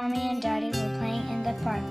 mommy and daddy were playing in the park.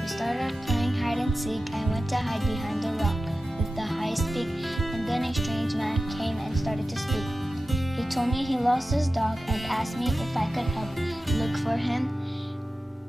We started playing hide and seek I went to hide behind the rock with the highest peak, and then a strange man came and started to speak. He told me he lost his dog and asked me if I could help look for him.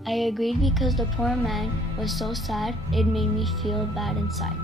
I agreed because the poor man was so sad it made me feel bad inside.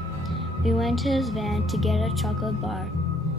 We went to his van to get a chocolate bar.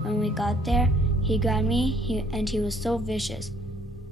When we got there, he grabbed me he, and he was so vicious,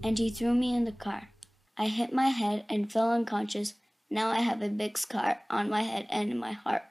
and he threw me in the car. I hit my head and fell unconscious. Now I have a big scar on my head and in my heart.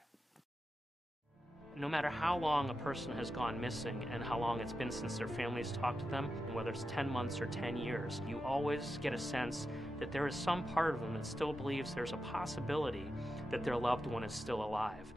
No matter how long a person has gone missing and how long it's been since their families talked to them, whether it's 10 months or 10 years, you always get a sense that there is some part of them that still believes there's a possibility that their loved one is still alive.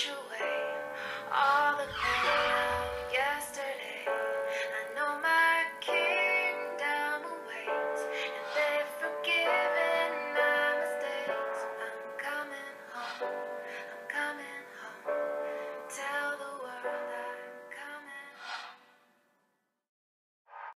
wash away all the